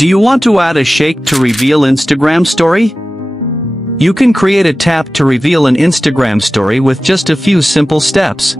Do you want to add a shake to reveal Instagram story? You can create a tap to reveal an Instagram story with just a few simple steps.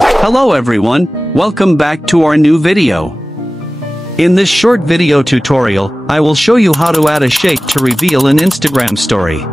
Hello everyone, welcome back to our new video. In this short video tutorial, I will show you how to add a shake to reveal an Instagram story.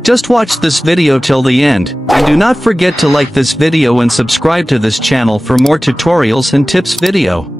Just watch this video till the end, and do not forget to like this video and subscribe to this channel for more tutorials and tips video.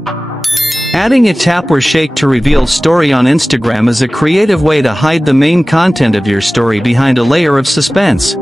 Adding a tap or shake to reveal story on Instagram is a creative way to hide the main content of your story behind a layer of suspense.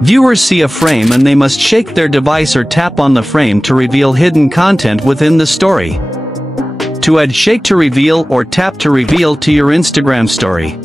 Viewers see a frame and they must shake their device or tap on the frame to reveal hidden content within the story. To add shake to reveal or tap to reveal to your Instagram story.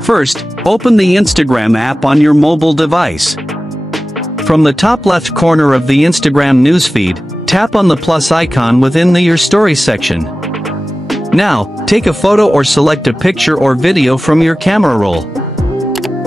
First, open the Instagram app on your mobile device. From the top left corner of the Instagram newsfeed, tap on the plus icon within the Your Story section. Now, take a photo or select a picture or video from your camera roll.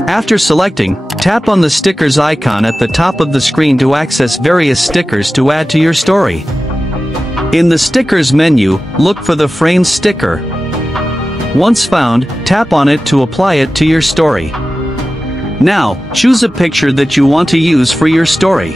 After selecting, tap on the stickers icon at the top of the screen to access various stickers to add to your story. In the stickers menu, look for the frame sticker. Once found, tap on it to apply it to your story. Now, choose a picture that you want to use for your story.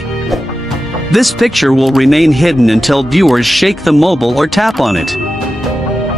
This picture will remain hidden until viewers shake the mobile or tap on it.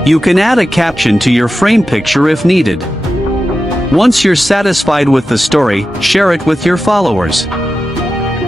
You can add a caption to your frame picture if needed. Once you're satisfied with the story, share it with your followers.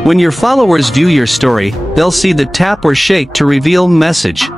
When your followers view your story, they'll see the tap or shake to reveal message.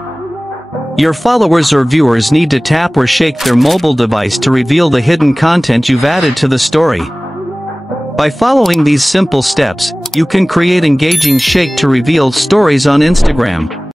Your followers or viewers need to tap or shake their mobile device to reveal the hidden content you've added to the story. By following these simple steps, you can create engaging shake to reveal stories on Instagram.